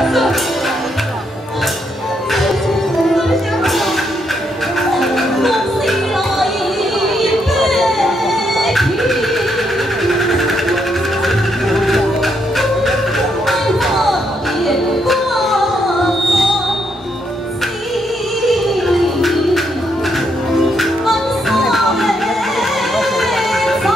Yes!